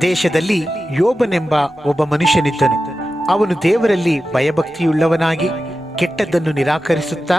ದೇಶದಲ್ಲಿ ಯೋಬನೆಂಬ ಒಬ್ಬ ಮನುಷ್ಯನಿದ್ದನು. ಅವನು ದೇವರಲ್ಲಿ ಭಯಭಕ್ತಿಯುಳ್ಳವನಾಗಿ ಕೆಟ್ಟದ್ದನ್ನು ನಿರಾಕರಿಸುತ್ತಾ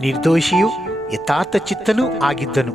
ನಿರ್ದೋಷಿಯೂ ಯಥಾರ್ಥ ಚಿತ್ತನೂ ಆಗಿದ್ದನು.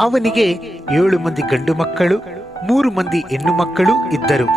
ಅವನಿಗೆ ಏಳು ಮಂದಿ ಗಂಡು ಮಕ್ಕಳು, ಮೂರು ಮಂದಿ ಹೆಣ್ಣು ಮಕ್ಕಳು ಇದ್ದರು.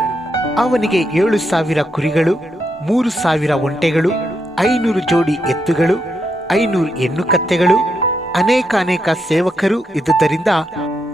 ಅವನಿಗೆ ಏಳು ಸಾವಿರ ಕುರಿಗಳು, ಮೂರು ಸಾವಿರ ಒಂಟೆಗಳು, ಐನೂರು ಜೋಡಿ ಎತ್ತುಗಳು, ಐನೂರು ಹೆಣ್ಣು ಕತ್ತೆಗಳು ಅನೇಕ ಅನೇಕ ಸೇವಕರು ಇದ್ದುದರಿಂದ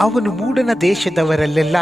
ಅವನು ಮೂಡನ ದೇಶದವರಲ್ಲೆಲ್ಲ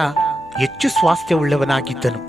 ಹೆಚ್ಚು ಸ್ವಾಸ್ಥ್ಯವುಳ್ಳವನಾಗಿದ್ದನು.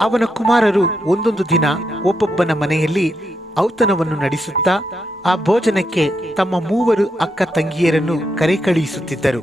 ಅವನ ಕುಮಾರರು ಒಂದೊಂದು ದಿನ ಒಬ್ಬೊಬ್ಬನ ಮನೆಯಲ್ಲಿ ಔತಣವನ್ನು ನಡೆಸುತ್ತಾ ಆ ಭೋಜನಕ್ಕೆ ತಮ್ಮ ಮೂವರು ಅಕ್ಕ ತಂಗಿಯರನ್ನು ಕರೆ ಕಳುಹಿಸುತ್ತಿದ್ದರು.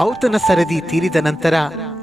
ಔತನ ಸರದಿ ತೀರಿದ ನಂತರ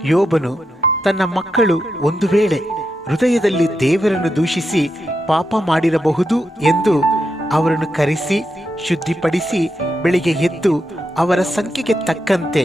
ಯೋಬನು ತನ್ನ ಮಕ್ಕಳು ಒಂದು ವೇಳೆ ಹೃದಯದಲ್ಲಿ ದೇವರನ್ನು ದೂಷಿಸಿ ಪಾಪ ಮಾಡಿರಬಹುದು ಎಂದು ಅವರನ್ನು ಕರೆಸಿ, ಶುದ್ಧಿಪಡಿಸಿ ಬೆಳಿಗ್ಗೆ ಎದ್ದು ಅವರ ಸಂಖ್ಯೆಗೆ ತಕ್ಕಂತೆ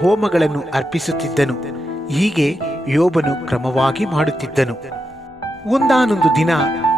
ಹೋಮಗಳನ್ನು ಅರ್ಪಿಸುತ್ತಿದ್ದನು. ಹೀಗೆ ಯೋಬನು ಕ್ರಮವಾಗಿ ಮಾಡುತ್ತಿದ್ದನು. ಒಂದಾನೊಂದು ದಿನ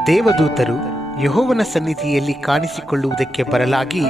ದೇವದೂತರು ಯಹೋವನ ಸನ್ನಿಧಿಯಲ್ಲಿ ಕಾಣಿಸಿಕೊಳ್ಳುವುದಕ್ಕೆ ಬರಲಾಗಿ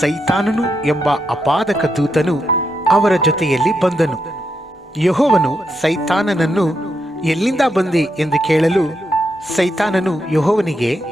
ಸೈತಾನನು ಎಂಬ ಅಪಾದಕ ದೂತನು ಅವರ ಜೊತೆಯಲ್ಲಿ ಬಂದನು. ಯಹೋವನು ಸೈತಾನನನ್ನು ಎಲ್ಲಿಂದ ಬಂದೆ ಎಂದು ಕೇಳಲು ಸೈತಾನನು ಯಹೋವನಿಗೆ,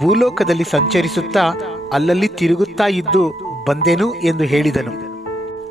ಭೂಲೋಕದಲ್ಲಿ ಸಂಚರಿಸುತ್ತಾ ಅಲ್ಲಲ್ಲಿ ತಿರುಗುತ್ತಾ ಇದ್ದು ಬಂದೆನು ಎಂದು ಹೇಳಿದನು.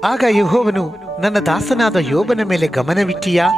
ಆಗ ಯಹೋವನು ನನ್ನ ದಾಸನಾದ ಯೋಬನ ಮೇಲೆ ಗಮನವಿಟ್ಟಿಯಾ?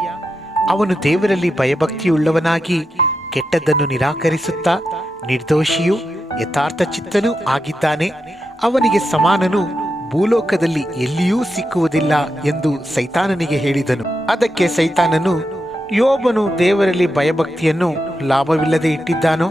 ಅವನು ದೇವರಲ್ಲಿ ಭಯಭಕ್ತಿಯುಳ್ಳವನಾಗಿ ಕೆಟ್ಟದ್ದನ್ನು ನಿರಾಕರಿಸುತ್ತಾ ನಿರ್ದೋಷಿಯೂ ಯಥಾರ್ಥ ಚಿತ್ತನೂ ಆಗಿದ್ದಾನೆ. ಅವನಿಗೆ ಸಮಾನನು ಭೂಲೋಕದಲ್ಲಿ ಎಲ್ಲಿಯೂ ಸಿಕ್ಕುವುದಿಲ್ಲ ಎಂದು ಸೈತಾನನಿಗೆ ಹೇಳಿದನು. ಅದಕ್ಕೆ ಸೈತಾನನು, ಯೋಬನು ದೇವರಲ್ಲಿ ಭಯಭಕ್ತಿಯನ್ನು ಲಾಭವಿಲ್ಲದೆ ಇಟ್ಟಿದ್ದಾನೋ?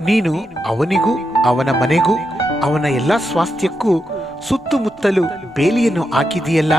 ನೀನು ಅವನಿಗೂ, ಅವನ ಮನೆಗೂ, ಅವನ ಎಲ್ಲ ಸ್ವಾಸ್ಥ್ಯಕ್ಕೂ ಸುತ್ತಮುತ್ತಲು ಬೇಲಿಯನ್ನು ಹಾಕಿದೆಯಲ್ಲ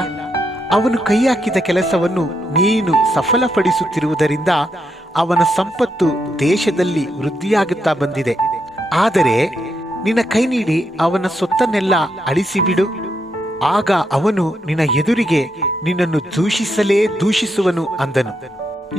ಅವನು ಕೈ ಹಾಕಿದ ಕೆಲಸವನ್ನು ನೀನು ಸಫಲಪಡಿಸುತ್ತಿರುವುದರಿಂದ ಅವನ ಸಂಪತ್ತು ದೇಶದಲ್ಲಿ ವೃದ್ಧಿಯಾಗುತ್ತಾ ಬಂದಿದೆ. ಆದರೆ ನಿನ್ನ ಕೈ ನೀಡಿ ಅವನ ಸೊತ್ತನ್ನೆಲ್ಲ ಅಳಿಸಿಬಿಡು. ಆಗ ಅವನು ನಿನ್ನ ಎದುರಿಗೆ ನಿನ್ನನ್ನು ದೂಷಿಸಲೇ ದೂಷಿಸುವನು ಅಂದನು.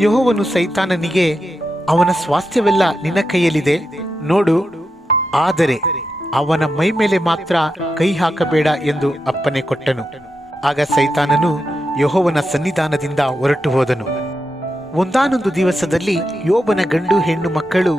ಯಹೋವನು ಸೈತಾನನಿಗೆ, ಅವನ ಸ್ವಾಸ್ಥ್ಯವೆಲ್ಲ ನಿನ್ನ ಕೈಯಲ್ಲಿದೆ, ನೋಡು. ಆದರೆ ಅವನ ಮೈ ಮೇಲೆ ಮಾತ್ರ ಕೈ ಹಾಕಬೇಡ ಎಂದು ಅಪ್ಪನೆ ಕೊಟ್ಟನು. ಆಗ ಸೈತಾನನು ಯಹೋವನ ಸನ್ನಿಧಾನದಿಂದ ಹೊರಟು ಹೋದನು. ಒಂದಾನೊಂದು ದಿವಸದಲ್ಲಿ ಯೋಬನ ಗಂಡು ಹೆಣ್ಣು ಮಕ್ಕಳು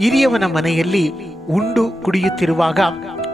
ಹಿರಿಯವನ ಮನೆಯಲ್ಲಿ ಉಂಡು ಕುಡಿಯುತ್ತಿರುವಾಗ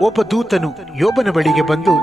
ಒಬ್ಬ ದೂತನು ಯೋಬನ ಬಳಿಗೆ ಬಂದು,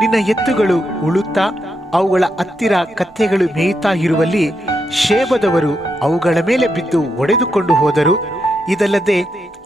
ನಿನ್ನ ಎತ್ತುಗಳು ಉಳುತ್ತಾ, ಅವುಗಳ ಹತ್ತಿರ ಕತ್ತೆಗಳು ಮೇಯುತ್ತಾ ಇರುವಲ್ಲಿ ಶೇಬದವರು ಅವುಗಳ ಮೇಲೆ ಬಿದ್ದು ಒಡೆದುಕೊಂಡು ಹೋದರು. ಇದಲ್ಲದೆ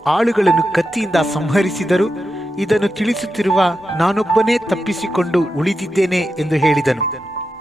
ಆಳುಗಳನ್ನು ಕತ್ತಿಯಿಂದ ಸಂಹರಿಸಿದರು. ಇದನ್ನು ತಿಳಿಸುತ್ತಿರುವ ನಾನೊಬ್ಬನೇ ತಪ್ಪಿಸಿಕೊಂಡು ಉಳಿದಿದ್ದೇನೆ ಎಂದು ಹೇಳಿದನು.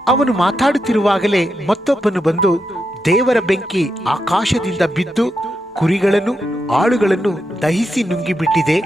ಅವನು ಮಾತಾಡುತ್ತಿರುವಾಗಲೇ ಮತ್ತೊಬ್ಬನು ಬಂದು ದೇವರ ಬೆಂಕಿ ಆಕಾಶದಿಂದ ಬಿದ್ದು ಕುರಿಗಳನ್ನು, ಆಳುಗಳನ್ನು ದಹಿಸಿ ನುಂಗಿಬಿಟ್ಟಿದೆ.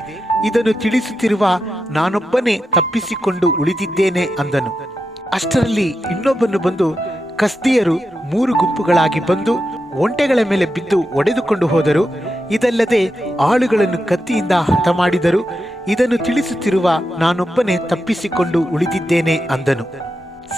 ಇದನ್ನು ತಿಳಿಸುತ್ತಿರುವ ನಾನೊಬ್ಬನೇ ತಪ್ಪಿಸಿಕೊಂಡು ಉಳಿದಿದ್ದೇನೆ ಅಂದನು. ಅಷ್ಟರಲ್ಲಿ ಇನ್ನೊಬ್ಬನು ಬಂದು ಕಸ್ತಿಯರು ಮೂರು ಗುಂಪುಗಳಾಗಿ ಬಂದು ಒಂಟೆಗಳ ಮೇಲೆ ಬಿದ್ದು ಒಡೆದುಕೊಂಡು ಹೋದರು. ಇದಲ್ಲದೆ ಆಳುಗಳನ್ನು ಕತ್ತಿಯಿಂದ ಹತ ಮಾಡಿದರು ಇದನ್ನು ತಿಳಿಸುತ್ತಿರುವ ನಾನೊಬ್ಬನೇ ತಪ್ಪಿಸಿಕೊಂಡು ಉಳಿದಿದ್ದೇನೆ ಅಂದನು.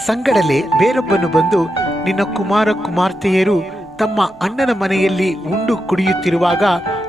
ಸಂಗಡಲೆ ಬೇರೊಬ್ಬನು ಬಂದು, ನಿನ್ನ ಕುಮಾರ ಕುಮಾರ್ತೆಯರು ತಮ್ಮ ಅಣ್ಣನ ಮನೆಯಲ್ಲಿ ಉಂಡು ಕುಡಿಯುತ್ತಿರುವಾಗ,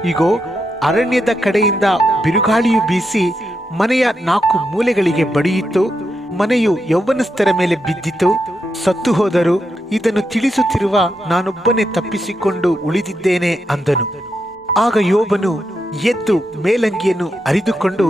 ಇಗೋ, ಅರಣ್ಯದ ಕಡೆಯಿಂದ ಬಿರುಗಾಳಿಯು ಬೀಸಿ ಮನೆಯ ನಾಲ್ಕು ಮೂಲೆಗಳಿಗೆ ಬಡಿಯಿತು, ಮನೆಯು ಯೌವನಸ್ಥರ ಮೇಲೆ ಬಿದ್ದಿತು. ಸತ್ತು ಹೋದರು ಇದನ್ನು ತಿಳಿಸುತ್ತಿರುವ ನಾನೊಬ್ಬನೇ ತಪ್ಪಿಸಿಕೊಂಡು ಉಳಿದಿದ್ದೇನೆ ಅಂದನು. ಆಗ ಯೋಬನು ಎದ್ದು ಮೇಲಂಗಿಯನ್ನು ಅರಿದುಕೊಂಡು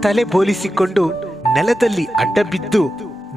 ತಲೆ ಬೋಲಿಸಿಕೊಂಡು ನೆಲದಲ್ಲಿ ಅಡ್ಡಬಿದ್ದು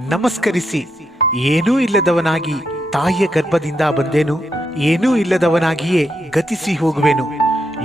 ನಮಸ್ಕರಿಸಿ, ಏನೂ ಇಲ್ಲದವನಾಗಿ ತಾಯಿಯ ಗರ್ಭದಿಂದ ಬಂದೇನು, ಏನೂ ಇಲ್ಲದವನಾಗಿಯೇ ಗತಿಸಿ ಹೋಗುವೆನು.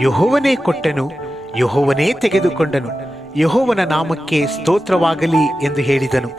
ಯಹೋವನೇ ಕೊಟ್ಟನು, ಯಹೋವನೇ ತೆಗೆದುಕೊಂಡನು, ಯಹೋವನ ನಾಮಕ್ಕೆ ಸ್ತೋತ್ರವಾಗಲಿ ಎಂದು ಹೇಳಿದನು.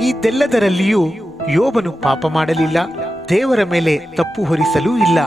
ಇದೆಲ್ಲದರಲ್ಲಿಯೂ ಯೋಬನು ಪಾಪ ಮಾಡಲಿಲ್ಲ, ದೇವರ ಮೇಲೆ ತಪ್ಪು ಹೊರಿಸಲೂ ಇಲ್ಲ.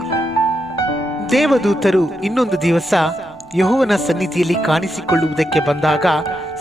ದೇವದೂತರು ಇನ್ನೊಂದು ದಿವಸ ಯಹೋವನ ಸನ್ನಿಧಿಯಲ್ಲಿ ಕಾಣಿಸಿಕೊಳ್ಳುವುದಕ್ಕೆ ಬಂದಾಗ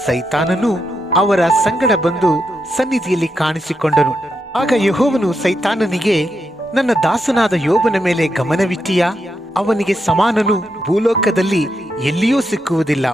ಸೈತಾನನು ಅವರ ಸಂಗಡ ಬಂದು ಸನ್ನಿಧಿಯಲ್ಲಿ ಕಾಣಿಸಿಕೊಂಡನು. ಆಗ ಯಹೋವನು ಸೈತಾನನಿಗೆ, ನನ್ನ ದಾಸನಾದ ಯೋಬನ ಮೇಲೆ ಗಮನವಿಟ್ಟಿಯ? ಅವನಿಗೆ ಸಮಾನನು, ಭೂಲೋಕದಲ್ಲಿ ಎಲ್ಲಿಯೂ ಸಿಕ್ಕುವುದಿಲ್ಲ.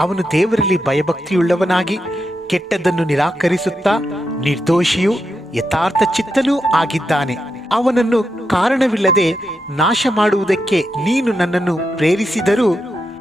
ಅವನು ದೇವರಲ್ಲಿ ಭಯಭಕ್ತಿಯುಳ್ಳವನಾಗಿ, ಕೆಟ್ಟದ್ದನ್ನು ನಿರಾಕರಿಸುತ್ತಾ, ನಿರ್ದೋಷಿಯೂ ಯಥಾರ್ಥ ಚಿತ್ತನೂ ಆಗಿದ್ದಾನೆ. ಅವನನ್ನು ಕಾರಣವಿಲ್ಲದೆ ನಾಶ ಮಾಡುವುದಕ್ಕೆ ನೀನು ನನ್ನನ್ನು ಪ್ರೇರಿಸಿದರೂ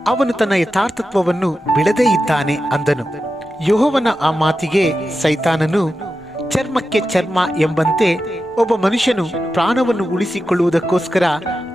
ಅವನು ತನ್ನ ಯಥಾರ್ಥತ್ವವನ್ನು ಬಿಡದೇ ಇದ್ದಾನೆ ಅಂದನು. ಯೋಹೋವನ ಆ ಮಾತಿಗೆ ಸೈತಾನನು, ಚರ್ಮಕ್ಕೆ ಚರ್ಮ ಎಂಬಂತೆ ಒಬ್ಬ ಮನುಷ್ಯನು ಪ್ರಾಣವನ್ನು ಉಳಿಸಿಕೊಳ್ಳುವುದಕ್ಕೋಸ್ಕರ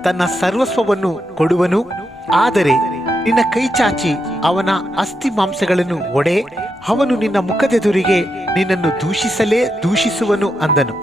ತನ್ನ ಸರ್ವಸ್ವವನ್ನು ಕೊಡುವನು. ಆದರೆ ನಿನ್ನ ಕೈ ಚಾಚಿ ಅವನ ಅಸ್ಥಿ ಮಾಂಸಗಳನ್ನು ಒಡೆ, ಅವನು ನಿನ್ನ ಮುಖದೆದುರಿಗೆ ನಿನ್ನನ್ನು ದೂಷಿಸಲೇ ದೂಷಿಸುವನು ಅಂದನು.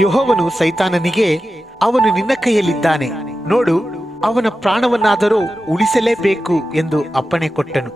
ಯೆಹೋವನು ಸೈತಾನನಿಗೆ, ಅವನು ನಿನ್ನ ಕೈಯಲ್ಲಿದ್ದಾನೆ, ನೋಡು ಅವನ ಪ್ರಾಣವನ್ನಾದರೂ ಉಳಿಸಲೇಬೇಕು ಎಂದು ಅಪ್ಪಣೆ ಕೊಟ್ಟನು.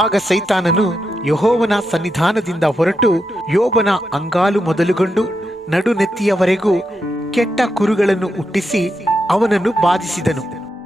ಆಗ ಸೈತಾನನು ಯಹೋವನ ಸನ್ನಿಧಾನದಿಂದ ಹೊರಟು ಯೋಬನ ಅಂಗಾಲು ಮೊದಲುಗೊಂಡು ನಡುನೆತ್ತಿಯವರೆಗೂ ಕೆಟ್ಟ ಕುರುಗಳನ್ನು ಹುಟ್ಟಿಸಿ ಅವನನ್ನು ಬಾಧಿಸಿದನು.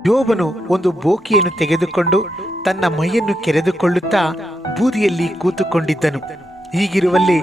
ಯೋಬನು ಒಂದು ಬೋಕಿಯನ್ನು ತೆಗೆದುಕೊಂಡು ತನ್ನ ಮೈಯನ್ನು ಕೆರೆದುಕೊಳ್ಳುತ್ತಾ ಬೂದಿಯಲ್ಲಿ ಕೂತುಕೊಂಡಿದ್ದನು. ಹೀಗಿರುವಲ್ಲಿ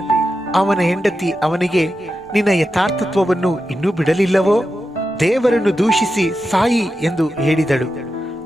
ಅವನ ಹೆಂಡತಿ ಅವನಿಗೆ, ನಿನ್ನ ಯಥಾರ್ಥತ್ವವನ್ನು ಇನ್ನೂ ಬಿಡಲಿಲ್ಲವೋ? ದೇವರನ್ನು ದೂಷಿಸಿ ಸಾಯಿ ಎಂದು ಹೇಳಿದಳು.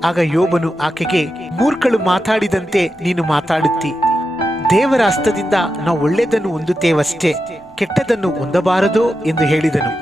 ಆಗ ಯೋಬನು ಆಕೆಗೆ, ಮೂರ್ಖಳು ಮಾತಾಡಿದಂತೆ ನೀನು ಮಾತಾಡುತ್ತಿ. ದೇವರ ಹಸ್ತದಿಂದ ನಾವು ಒಳ್ಳೆಯದನ್ನು ಹೊಂದುತ್ತೇವಷ್ಟೇ, ಕೆಟ್ಟದನ್ನು ಹೊಂದಬಾರದೋ ಎಂದು ಹೇಳಿದನು.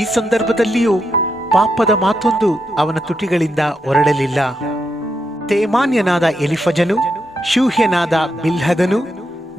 ಈ ಸಂದರ್ಭದಲ್ಲಿಯೂ ಪಾಪದ ಮಾತೊಂದು ಅವನ ತುಟಿಗಳಿಂದ ಹೊರಡಲಿಲ್ಲ. ತೇಮಾನ್ಯನಾದ ಎಲಿಫಜನು, ಶೂಹ್ಯನಾದ ಬಿಲ್ಹದನು,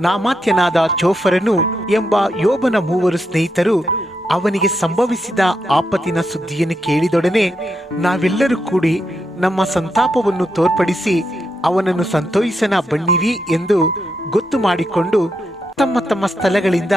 ನಾಮಾತ್ಯನಾದ ಚೋಫರನು ಎಂಬ ಯೋಬನ ಮೂವರು ಸ್ನೇಹಿತರು ಅವನಿಗೆ ಸಂಭವಿಸಿದ ಆಪತ್ತಿನ ಸುದ್ದಿಯನ್ನು ಕೇಳಿದೊಡನೆ ನಾವೆಲ್ಲರೂ ಕೂಡಿ ನಮ್ಮ ಸಂತಾಪವನ್ನು ತೋರ್ಪಡಿಸಿ ಅವನನ್ನು ಸಂತೋಷನ ಬಣ್ಣಿರಿ ಎಂದು ಗೊತ್ತು ಮಾಡಿಕೊಂಡು ತಮ್ಮ ತಮ್ಮ ಸ್ಥಳಗಳಿಂದ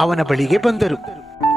ಅವನ ಬಳಿಗೆ ಬಂದರು.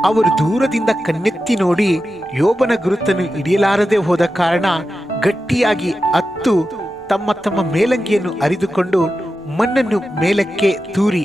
ಅವರು ದೂರದಿಂದ ಕಣ್ಣೆತ್ತಿ ನೋಡಿ ಯೋಬನ ಗುರುತನ್ನು ಹಿಡಿಯಲಾರದೆ ಹೋದ ಕಾರಣ ಗಟ್ಟಿಯಾಗಿ ಅತ್ತು ತಮ್ಮ ತಮ್ಮ ಮೇಲಂಗಿಯನ್ನು ಅರಿದುಕೊಂಡು ಮಣ್ಣನ್ನು ಮೇಲಕ್ಕೆ ತೂರಿ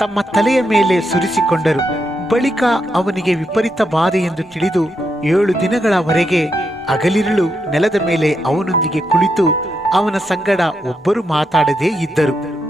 ತಮ್ಮ ತಲೆಯ ಮೇಲೆ ಸುರಿಸಿಕೊಂಡರು. ಬಳಿಕ ಅವನಿಗೆ ವಿಪರೀತ ಬಾಧೆ ಎಂದು ತಿಳಿದು ಏಳು ದಿನಗಳವರೆಗೆ ಅಗಲಿರುಳು ನೆಲದ ಮೇಲೆ ಅವನೊಂದಿಗೆ ಕುಳಿತು ಅವನ ಸಂಗಡ ಒಬ್ಬರು ಮಾತಾಡದೇ ಇದ್ದರು.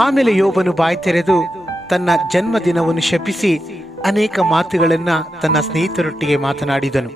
ಆಮೇಲೆ ಯೋಬನು ಬಾಯಿ ತೆರೆದು ತನ್ನ ಜನ್ಮದಿನವನ್ನು ಶಪಿಸಿ ಅನೇಕ ಮಾತುಗಳನ್ನ ತನ್ನ ಸ್ನೇಹಿತರೊಟ್ಟಿಗೆ ಮಾತನಾಡಿದನು.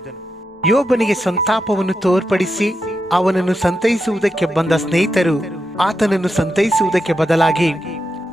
ಯೋಬನಿಗೆ ಸಂತಾಪವನ್ನು ತೋರ್ಪಡಿಸಿ ಅವನನ್ನು ಸಂತೈಸುವುದಕ್ಕೆ ಬಂದ ಸ್ನೇಹಿತರು ಆತನನ್ನು ಸಂತೈಸುವುದಕ್ಕೆ ಬದಲಾಗಿ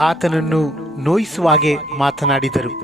ಆತನನ್ನು ನೋಯಿಸುವ ಹಾಗೆ ಮಾತನಾಡಿದರು.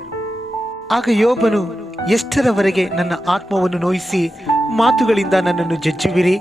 ಆಗ ಯೋಬನು ಎಷ್ಟರವರೆಗೆ ನನ್ನ ಆತ್ಮವನ್ನು ನೋಯಿಸಿ ಮಾತುಗಳಿಂದ ನನ್ನನ್ನು ಜಜ್ಜುವಿರಿ?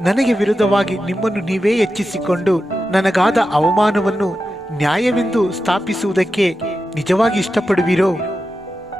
ನನಗೆ ವಿರುದ್ಧವಾಗಿ ನಿಮ್ಮನ್ನು ನೀವೇ ಹೆಚ್ಚಿಸಿಕೊಂಡು ನನಗಾದ ಅವಮಾನವನ್ನು ನ್ಯಾಯವೆಂದು ಸ್ಥಾಪಿಸುವುದಕ್ಕೆ ನಿಜವಾಗಿ ಇಷ್ಟಪಡುವಿರೋ?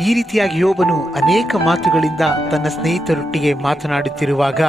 ಈ ರೀತಿಯಾಗಿ ಯೋಬನು ಅನೇಕ ಮಾತುಗಳಿಂದ ತನ್ನ ಸ್ನೇಹಿತರೊಟ್ಟಿಗೆ ಮಾತನಾಡುತ್ತಿರುವಾಗ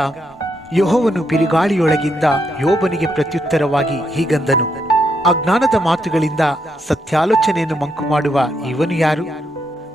ಯೋಹವನು ಬಿರುಗಾಳಿಯೊಳಗಿಂದ ಯೋಬನಿಗೆ ಪ್ರತ್ಯುತ್ತರವಾಗಿ ಹೀಗಂದನು. ಅಜ್ಞಾನದ ಮಾತುಗಳಿಂದ ಸತ್ಯಾಲೋಚನೆಯನ್ನು ಮಂಕು ಮಾಡುವ ಇವನು ಯಾರು?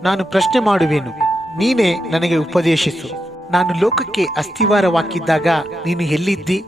ನಾನು ಪ್ರಶ್ನೆ ಮಾಡುವೆನು. ನೀನೇ ನನಗೆ ಉಪದೇಶಿಸು. ನಾನು ಲೋಕಕ್ಕೆ ಅಸ್ಥಿವಾರವಾಕಿದ್ದಾಗ ನೀನು ಎಲ್ಲಿದ್ದಿ?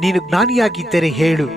ನೀನು ಜ್ಞಾನಿಯಾಗಿದ್ದರೆ ಹೇಳು.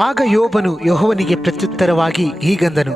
ಆಗ ಯೋಬನು ಯೋಹವನಿಗೆ ಪ್ರತ್ಯುತ್ತರವಾಗಿ ಹೀಗಂದನು.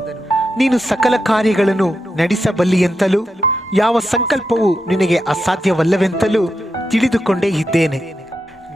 ನೀನು ಸಕಲ ಕಾರ್ಯಗಳನ್ನು ನಡೆಸಬಲ್ಲಿಯೆಂತಲೂ ಯಾವ ಸಂಕಲ್ಪವು ನಿನಗೆ ಅಸಾಧ್ಯವಲ್ಲವೆಂತಲೂ ತಿಳಿದುಕೊಂಡೇ ಇದ್ದೇನೆ.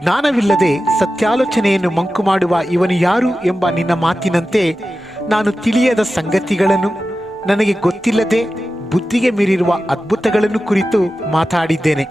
ಜ್ಞಾನವಿಲ್ಲದೆ ಸತ್ಯಾಲೋಚನೆಯನ್ನು ಮಂಕು ಮಾಡುವ ಇವನು ಯಾರು ಎಂಬ ನಿನ್ನ ಮಾತಿನಂತೆ ನಾನು ತಿಳಿಯದ ಸಂಗತಿಗಳನ್ನು ನನಗೆ ಗೊತ್ತಿಲ್ಲದೆ ಬುದ್ಧಿಗೆ ಮೀರಿರುವ ಅದ್ಭುತಗಳನ್ನು ಕುರಿತು ಮಾತಾಡಿದ್ದೇನೆ.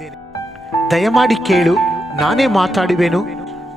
ದಯಮಾಡಿ ಕೇಳು, ನಾನೇ ಮಾತಾಡುವೆನು?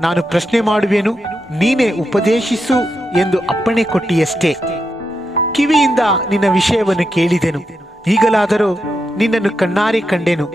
ನಾನು ಪ್ರಶ್ನೆ ಮಾಡುವೆನು, ನೀನೇ ಉಪದೇಶಿಸು ಎಂದು ಅಪ್ಪಣೆ ಕೊಟ್ಟಿಯಷ್ಟೇ. ಕಿವಿಯಿಂದ ನಿನ್ನ ವಿಷಯವನ್ನು ಕೇಳಿದೆನು. ಈಗಲಾದರೂ ನಿನ್ನನ್ನು ಕಣ್ಣಾರೆ ಕಂಡೆನು.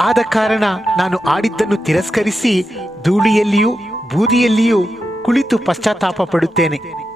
ಆದ ಕಾರಣ ನಾನು ಆಡಿದ್ದನ್ನು ತಿರಸ್ಕರಿಸಿ ಧೂಳಿಯಲ್ಲಿಯೂ ಬೂದಿಯಲ್ಲಿಯೂ ಕುಳಿತು ಪಶ್ಚಾತ್ತಾಪ ಪಡುತ್ತೇನೆ.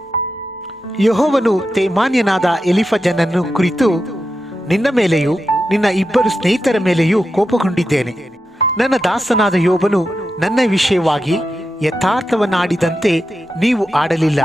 ಯೆಹೋವನು ತೇಮಾನ್ಯನಾದ ಎಲಿಫಜನನ್ನು ಕುರಿತು, ನಿನ್ನ ಮೇಲೆಯೂ ನಿನ್ನ ಇಬ್ಬರು ಸ್ನೇಹಿತರ ಮೇಲೆಯೂ ಕೋಪಗೊಂಡಿದ್ದೇನೆ. ನನ್ನ ದಾಸನಾದ ಯೋಬನು ನನ್ನ ವಿಷಯವಾಗಿ ಯಥಾರ್ಥವನ್ನಾಡಿದಂತೆ ನೀವು ಆಡಲಿಲ್ಲ.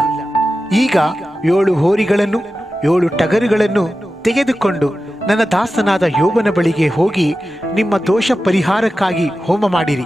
ಈಗ ಏಳು ಹೋರಿಗಳನ್ನು, ಏಳು ಟಗರುಗಳನ್ನು ತೆಗೆದುಕೊಂಡು ನನ್ನ ದಾಸನಾದ ಯೋಬನ ಬಳಿಗೆ ಹೋಗಿ ನಿಮ್ಮ ದೋಷ ಪರಿಹಾರಕ್ಕಾಗಿ ಹೋಮ ಮಾಡಿರಿ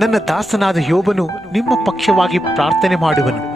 ನನ್ನ ದಾಸನಾದ ಯೋಬನು ನಿಮ್ಮ ಪಕ್ಷವಾಗಿ ಪ್ರಾರ್ಥನೆ ಮಾಡುವನು.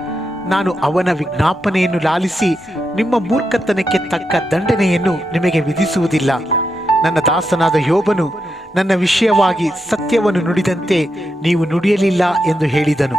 ನಾನು ಅವನ ವಿಜ್ಞಾಪನೆಯನ್ನು ಲಾಲಿಸಿ ನಿಮ್ಮ ಮೂರ್ಖತನಕ್ಕೆ ತಕ್ಕ ದಂಡನೆಯನ್ನು ನಿಮಗೆ ವಿಧಿಸುವುದಿಲ್ಲ. ನನ್ನ ದಾಸನಾದ ಯೋಬನು ನನ್ನ ವಿಷಯವಾಗಿ ಸತ್ಯವನ್ನು ನುಡಿದಂತೆ ನೀವು ನುಡಿಯಲಿಲ್ಲ ಎಂದು ಹೇಳಿದನು.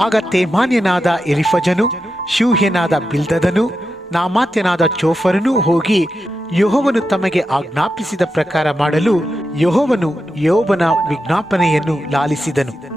ಆಗ ತೇಮಾನ್ಯನಾದ ಎಲಿಫಜನು, ಶೂಹ್ಯನಾದ ಬಿಲ್ದದನು, ನಾಮಾತ್ಯನಾದ ಚೋಫರನು ಹೋಗಿ ಯೋಹವನು ತಮಗೆ ಆಜ್ಞಾಪಿಸಿದ ಪ್ರಕಾರ ಮಾಡಲು ಯೋಹವನು ಯೋಬನ ವಿಜ್ಞಾಪನೆಯನ್ನು ಲಾಲಿಸಿದನು.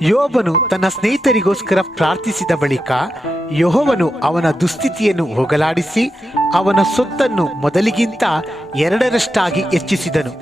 ಯೋಬನು ತನ್ನ ಸ್ನೇಹಿತರಿಗೋಸ್ಕರ ಪ್ರಾರ್ಥಿಸಿದ ಬಳಿಕ ಯೆಹೋವನು ಅವನ ದುಸ್ಥಿತಿಯನ್ನು ಹೋಗಲಾಡಿಸಿ ಅವನ ಸೊತ್ತನ್ನು ಮೊದಲಿಗಿಂತ ಎರಡರಷ್ಟಾಗಿ ಹೆಚ್ಚಿಸಿದನು.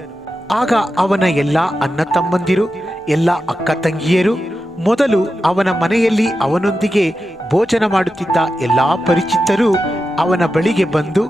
ಆಗ ಅವನ ಎಲ್ಲ ಅಣ್ಣ ತಮ್ಮಂದಿರು, ಎಲ್ಲ ಅಕ್ಕ ತಂಗಿಯರು, ಮೊದಲು ಅವನ ಮನೆಯಲ್ಲಿ ಅವನೊಂದಿಗೆ ಭೋಜನ ಮಾಡುತ್ತಿದ್ದ ಎಲ್ಲಾ ಪರಿಚಿತರು ಅವನ ಬಳಿಗೆ ಬಂದು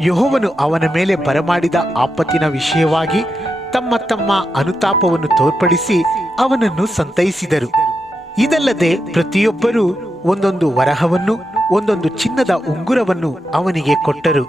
ಯೆಹೋವನು ಅವನ ಮೇಲೆ ಬರಮಾಡಿದ ಆಪತ್ತಿನ ವಿಷಯವಾಗಿ ತಮ್ಮ ತಮ್ಮ ಅನುತಾಪವನ್ನು ತೋರ್ಪಡಿಸಿ ಅವನನ್ನು ಸಂತೈಸಿದರು. ಇದಲ್ಲದೆ ಪ್ರತಿಯೊಬ್ಬರೂ ಒಂದೊಂದು ವರಹವನ್ನು, ಒಂದೊಂದು ಚಿನ್ನದ ಉಂಗುರವನ್ನು ಅವನಿಗೆ ಕೊಟ್ಟರು.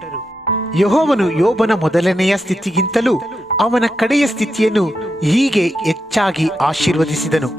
ಯಹೋವನು ಯೋಬನ ಮೊದಲನೆಯ ಸ್ಥಿತಿಗಿಂತಲೂ ಅವನ ಕಡೆಯ ಸ್ಥಿತಿಯನ್ನು ಹೀಗೆ ಹೆಚ್ಚಾಗಿ ಆಶೀರ್ವದಿಸಿದನು.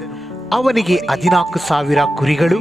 ಅವನಿಗೆ ಹದಿನಾಲ್ಕು ಸಾವಿರ ಕುರಿಗಳು,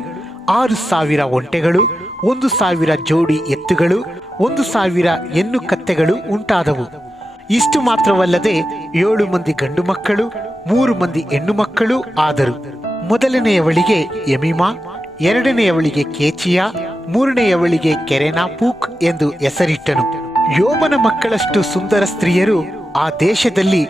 ಆರು ಸಾವಿರ ಒಂಟೆಗಳು, ಒಂದು ಸಾವಿರ ಜೋಡಿ ಎತ್ತುಗಳು, ಒಂದು ಸಾವಿರ ಹೆಣ್ಣು ಕತ್ತೆಗಳು ಉಂಟಾದವು. ಇಷ್ಟು ಮಾತ್ರವಲ್ಲದೆ ಏಳು ಮಂದಿ ಗಂಡು ಮಕ್ಕಳು, ಮೂರು ಮಂದಿ ಹೆಣ್ಣು ಮಕ್ಕಳು ಆದರು. ಮೊದಲನೆಯವಳಿಗೆ ಯಮಿಮಾ ಎರಡನೆಯವಳಿಗೆ ಕೇಚಿಯಾ ಮೂರನೆಯವಳಿಗೆ ಕೆರೆನಾಪೂಕ್ ಎಂದು ಹೆಸರಿಟ್ಟನು. ಯೋಮನ ಮಕ್ಕಳಷ್ಟು ಸುಂದರ ಸ್ತ್ರೀಯರು ಆ ದೇಶದಲ್ಲಿ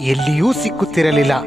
ಎಲ್ಲಿಯೂ ಸಿಕ್ಕುತ್ತಿರಲಿಲ್ಲ.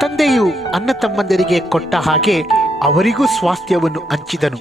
ತಂದೆಯು ಅನ್ನ ತಮ್ಮಂದರಿಗೆ ಕೊಟ್ಟ ಹಾಗೆ ಅವರಿಗೂ ಸ್ವಾಸ್ಥ್ಯವನ್ನು ಹಂಚಿದನು.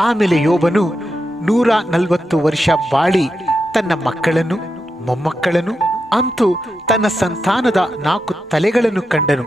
ಆಮೇಲೆ ಯೋಬನು ನೂರ ನಲವತ್ತು ವರ್ಷ ಬಾಳಿ ತನ್ನ ಮಕ್ಕಳನ್ನು ಮೊಮ್ಮಕ್ಕಳನ್ನು ಅಂತೂ ತನ್ನ ಸಂತಾನದ ನಾಲ್ಕು ತಲೆಗಳನ್ನು ಕಂಡನು.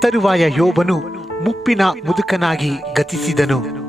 ತರುವಾಯ ಯೋಬನು ಮುಪ್ಪಿನ ಮುದುಕನಾಗಿ ಗತಿಸಿದನು.